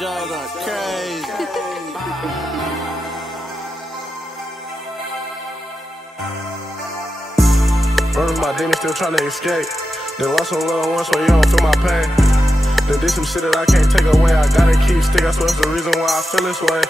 Y'all going crazy. Running my demons, still trying to escape. Then lost some little ones so you don't feel my pain. Then did some shit that I can't take away. I gotta keep stick. I swear it's the reason why I feel this way.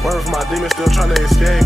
From my demons, still trying to escape.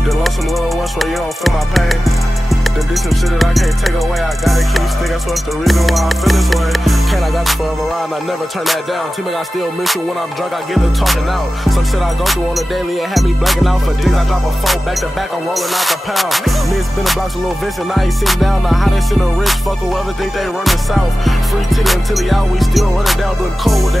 Then lost some little ones so you don't feel my pain. Then did some shit that I can't take away. I gotta keep stick. I swear it's the reason why I feel this way. Can't I got you forever around, I never turn that down. Teammate, I still miss you when I'm drunk, I get to talking out. Some shit I go through on the daily, it had me blanking out. For things I drop a phone back to back, I'm rolling out the pound. Miss been a blocks a little Vincent, I ain't sitting down. How they send a rich, fuck whoever think they running south. Free titty until he out, we still running down, doing cold with the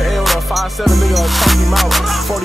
L, the 5-7 nigga, talk him out.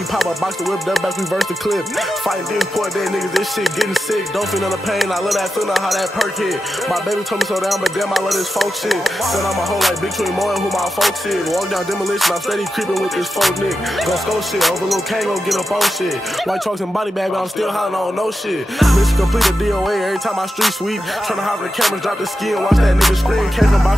40 pop, a box the whip, that back, reverse the clip. Fighting these poor dead niggas, this shit getting sick. Don't feel the pain, I love that feeling, how that perk hit. My baby told me so down, but damn, I love this folk shit. Said I'm a hoe like between more and who my folks is. Walk down demolition, I'm steady creeping with this folk nick. Gon' score shit, over little K gon' get up on shit. White trucks and body bag, but I'm still hollering on no shit. Mission complete the DOA every time I street sweep. Tryna hop the cameras, drop the ski and watch that nigga scream. From my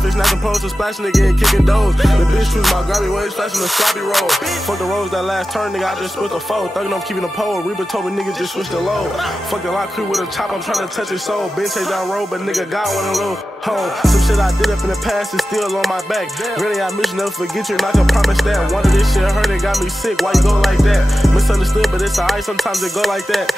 fish, snatching posts, and splashing nigga and kicking. The bitch choose my grabby waves, flashing the sloppy roll. Fuck the roads that last turn, nigga, I just split the foe. Thuggin' I'm keeping the pole. Reaper told me niggas just switch the load. Fuck the lock crew with a chop, I'm tryna touch his soul. Bitch chase down road, but nigga got one a little home. Some shit I did up in the past is still on my back. Really, I miss never forget you, and I can promise that. One of this shit hurt, it got me sick. Why you go like that? Misunderstood, but it's alright, sometimes it go like that.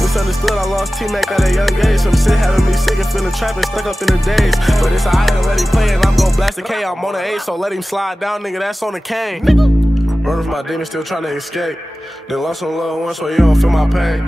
Misunderstood, I lost T-Mac at a young age. Some shit having me sick and feeling trapped and stuck up in the days. But it's alright, I let play, and I'm gon' blast the K. I'm on the A, so let him slide down, nigga, that's on the cane. Running from my demons, still trying to escape. Then lost some loved ones, so you don't feel my pain.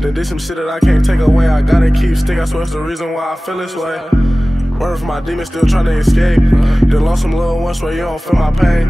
Then did some shit that I can't take away. I gotta keep stick. I swear it's the reason why I feel this way. Running from my demons, still trying to escape. Then lost some loved ones, so you don't feel my pain.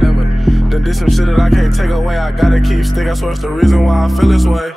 Then did some shit that I can't take away. I gotta keep stick. I swear it's the reason why I feel this way.